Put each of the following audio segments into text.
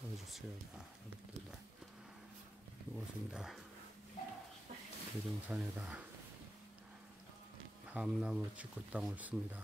도와주세요. 다. 이것들 다. 이곳은 다 계룡산에다 밤나무로 찍고 땅을 씁니다.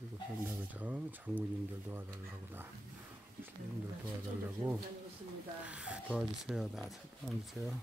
이곳은 다 그죠? 장군님들 도와달라고 다. 스님들 도와달라고 도와주세요. 나 도와주세요.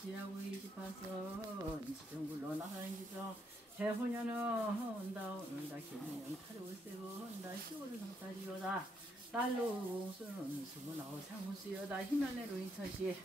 지하고 이집한서 지정불로 나가는 기죠 대훈년은 헌다 온다 기분년 탈을 세고 헌다 시골을 상살이요다. 날로 공수는 수분하고 상무수여다. 희면내로 인천시.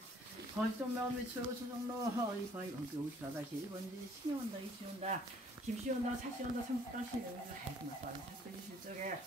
건정면 미추고 수정로 이바이 원기 오시다다시 일번지 신여온다 이시온다. 김시온다 삼수다 시내오주 하이구나 빠른 살빼기 실적에.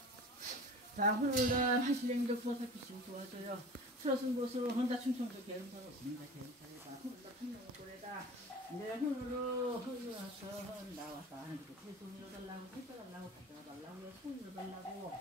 자 오늘은 하실행도 부어살피시고 도와줘요. 틀어쓴 곳으로 혼자 충청도 개음사로 없습니다. 개음사에다 보내다 내 혼으로 흘러서 나왔다 하는 그 손으로 달라고 택배달라고 받아달라고 손으로 달라고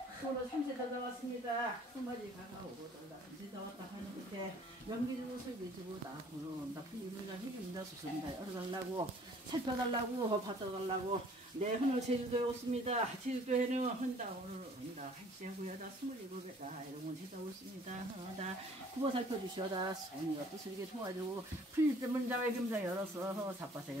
손으로 삼세 달라왔습니다. 손마디 가가오고 달라고 이제 나왔다 하는 그때 연기주고 설계주고 나 혼으로 나 풀리는가 힘입니다. 수습니다. 열어달라고 살펴달라고 받아달라고 내 혼을 제주도에 왔습니다. 제주도에는 헌다 오늘 헌다 한시하고요다 스물일곱에다 건 제자 왔습니다. 어, 다 구워 살펴주시오다 손이가 뜻을 이게 도와주고 풀릴 때 문장의 김장 열어서 자빠세게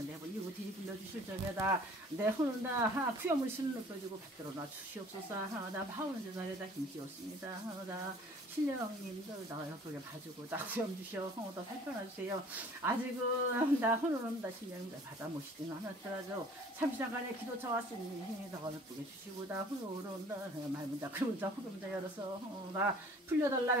내버 이고 뒤 불려주실 적에다 내 혼은 다 하, 푸염을 실로 펴주고 받들어 놔 주시옵소서 하나 하오는 제자리에다 김씨였습니다. 하나 신령님들 나 옆에 봐주고 나 후염 주시오 홍어다 살펴놔 주세요. 아직은 나 혼은 다 신령님들 받아 모시지는 않았더라도 참시장간에 기도차 왔으니 힘이 더 어렵게 주시고 다 후로온다 말문자 그문자 후문자 열어서 어, 나 풀려달라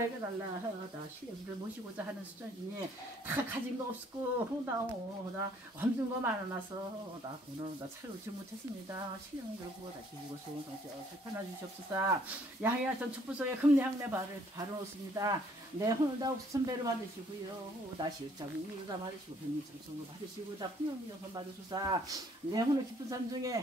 해달라 나 신령들 모시고자 하는 수준이니 다 가진 거 없고 나 어, 나 없는 거 많아서 나 오늘 나 차려오지 못했습니다. 신령들 구워 다시 좋은 성취 살펴놔 주시옵소서. 양해하 전 촛불속에 금내항내 발을 바르놓습니다. 내 혼을 다 옥수선배를 받으시고요. 다시 일자고 우유를 다 받으시고 백미청청도 받으시고 다 풍영미정선 받으소서. 내 혼을 깊은 산 중에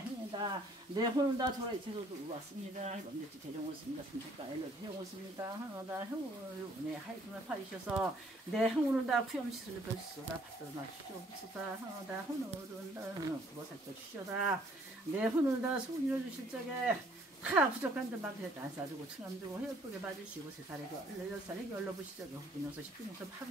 행다. 내 혼을 다 돌아 이체도도 왔습니다. 먼저지 데려오습니다. 삼색과 엘러 데려오습니다. 하나다 행운을 은혜 하이금을 파이셔서 내 행운을 다 구염 시설을 펼치소다 받들어 주시옵소서. 하나다 혼을은 다 구워 살펴 주시오다. 내 혼을 다 소리를 주실 적에 다 부족한 그래도 안 싸주고 충남 주고 해열쁘게 봐주시고 세 살에게 얼려 열 살에게 얼러보시죠. 여기면서 십분에서 파루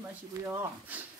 마시고요.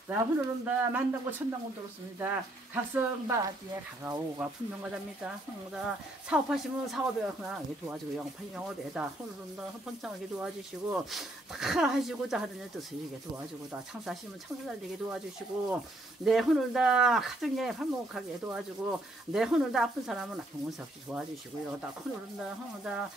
나 오늘은 다. 만당고 천당고 들었습니다. 각성바지에 가가오가 분명하답니다. 다 사업하시면 사업에 그냥 도와주고 영업하시 영업에다 오늘은 다. 헌펀창하게 도와주시고 다 하시고자 하는 일 뜻을 이게 도와주고 다 창사하시면 창사 잘 되게 도와주시고 내 혼을 다 가정에 화목하게 도와주고 내 혼을 다 아픈 사람은 것이 없이 도와주시고요. 다 혼을 다 다.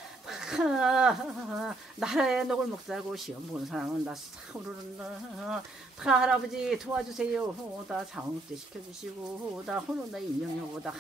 나라의 녹을 먹자고 시험 보는 사람은 다 사오르는 다 할아버지 도와주세요. 다 장때 시켜주시고 다 혼은 다 임명하고 다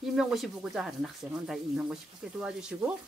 임명고시 보고자 하는 학생은 다 임명고시 보게 도와주시고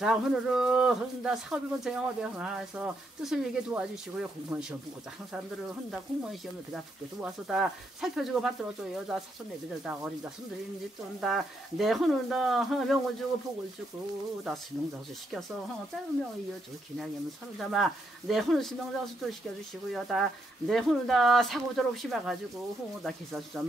자 오늘은 다 사업이건 영업에 흥해서 뜻을 이게 도와주시고요. 공무원 시험 보고자 한 사람들은 헌다 공무원 시험을 그다 붙게 도와서 다. 살펴주고 받들어줘요 다 사촌 내비들 다. 어린 자손들이 이제 또다. 내 헌은 다 명을 주고 복을 주고 다 수명자수 시켜서 짧은 명을 이어주고 기량이면 서로 담아 내 헌은 수명자수도 시켜주시고요. 다내 헌은 다 사고들 없이 막아주고 다 기사수점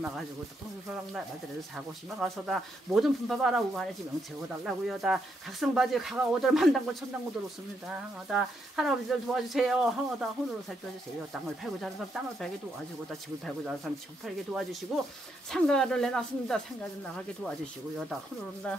막아주고 또 통일파방 말들에서 사고 심어가서 다 모든 분파 바라 우한에 지명 채워달라고요. 다 각성바지 가가 오들 만당고 천당고 들었습니다. 다 할아버지들 도와주세요. 다 혼으로 살펴주세요. 땅을 팔고자 하는 사람 땅을 팔게 도와주고 다 집을 팔고자 하는 사람 집을 팔게 도와주시고 상가를 내놨습니다. 상가를 나가게 도와주시고요. 다 혼으로 다,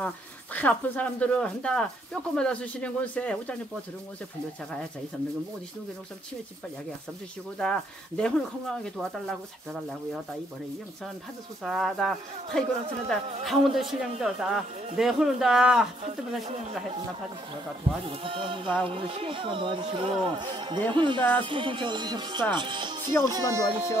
다 아픈 사람들은 다 뼈꼬마다 수시는 곳에 우장리 뻗 들은 곳에 불려차가 야 자 이 삼는 모든 신호기 녹삼 치매 찐빨 약에 약삼 주시고 다내 혼을 건강하게 도와달라고 살펴달라고요. 다 이번에 이영천 파드소사 다 타이거랑 쓰는다 강원도 신령들 다내 혼을 다 팔뚝보다 신령들 해 준다 파드소사 다 도와주고 파드소사 오늘 신경 없이만 도와주시고 내 혼을 다 수고성 채워주셨사 신경 없이만 도와주시오.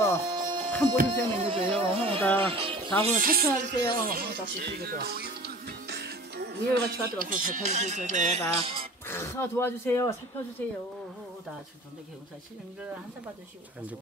한 보내주세요, 맹겨줘요. 다, 다 오늘 살펴주세요. 다 쓰시겠죠. 이열같이 받들어서 살펴주세요. 다, 다 도와주세요. 살펴주세요. 다 주전대 개운사 실령들 한살 받으시고.